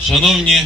Шановні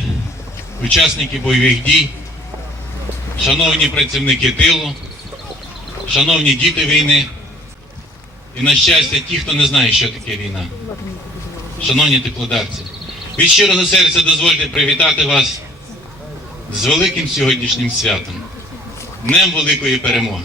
учасники бойових дій, шановні працівники тилу, шановні діти війни і, на щастя, ті, хто не знає, що таке війна. Шановні теплодарці, від щирого серця дозвольте привітати вас з великим сьогоднішнім святом, Днем Великої Перемоги.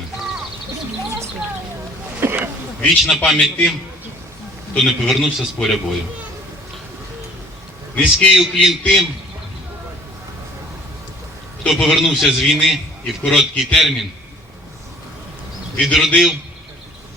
Вічна пам'ять тим, хто не повернувся з поля бою. Низький уклін тим, хто повернувся з війни і в короткий термін відродив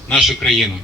нашу країну.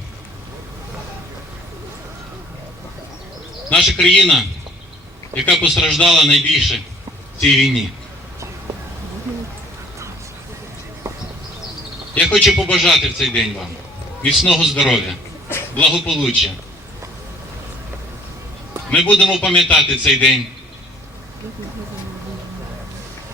Наша країна, яка постраждала найбільше в цій війні. Я хочу побажати в цей день вам міцного здоров'я, благополуччя. Ми будемо пам'ятати цей день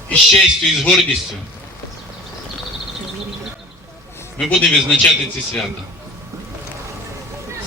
із честю і з гордістю. Ми будемо відзначати ці свята.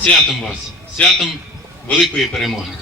Святом вас, святом великої перемоги.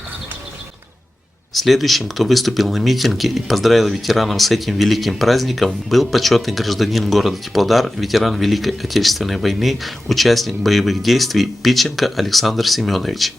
Следующим, кто выступил на митинге и поздравил ветеранов с этим великим праздником, был почетный гражданин города Теплодар, ветеран Великой Отечественной войны, участник боевых действий Пиченко Александр Семенович.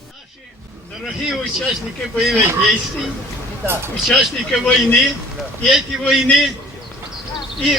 Дорогі учасники бойових дій, учасники війни, дети війни і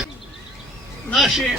наші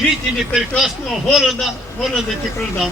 жителі прекрасного города, города Теплодар.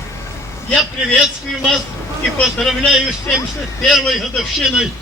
Я приветствую вас и поздравляю с 71-й годовщиной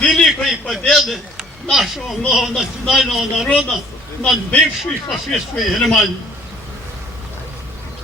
Великой Победы нашего многонационального народа над бывшей фашистской Германией.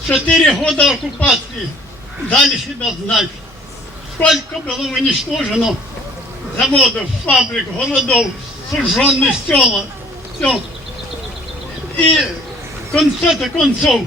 Четыре года оккупации дали себя знать. Сколько было уничтожено заводов, фабрик, городов, сожженных села. Все. И в конце-то концов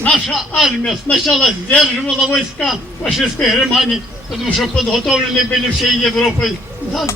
наша армия сначала сдерживала войска фашистской Германии, потому что подготовлены были всей Европой, да,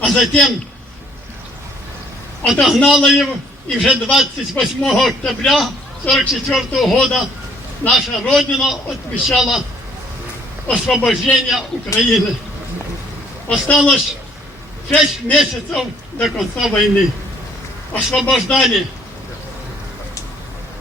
а затем отогнала его, и уже 28 октября 1944 года наша Родина отмечала Освобождение Украины. Осталось 6 месяцев до конца войны. Освобождали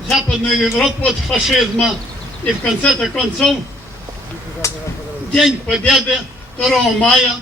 Западную Европу от фашизма. И в конце-то концов, День Победы 2 мая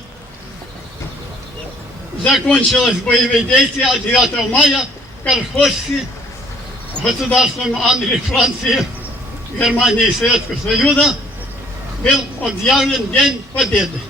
закончилось боевые действия, а 9 мая в Кархосе, государством Англии, Франции, Германии и Советского Союза был объявлен День Победы.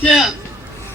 Те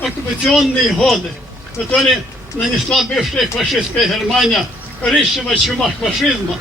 оккупационные годы, которые нанесла бывшая фашистская Германия, коричневая чума фашизма,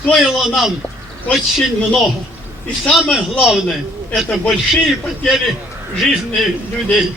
стоило нам очень много. И самое главное, это большие потери жизни людей.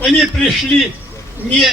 Они пришли не,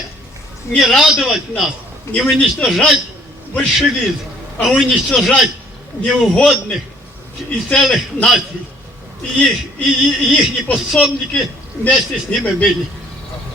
не радовать нас, не уничтожать большевизм, а уничтожать неугодных и целых наций. И их, и, и их пособники вместе с ними были.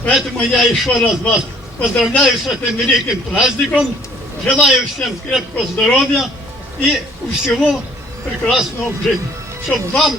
Поэтому я еще раз вас поздравляю с этим великим праздником. Желаю всем крепкого здоровья и всего прекрасного в жизни. Чтобы вам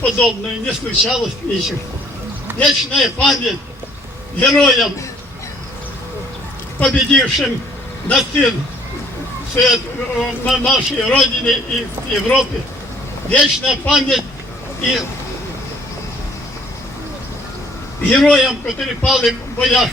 подобное не случалось ничего. Вечная память героям, победившим нацизм На нашей родине и в Европе. Вечная память и героям, которые пали в боях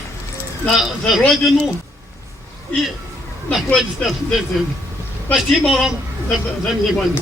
на, за Родину и находятся в Спасибо вам за, за внимание.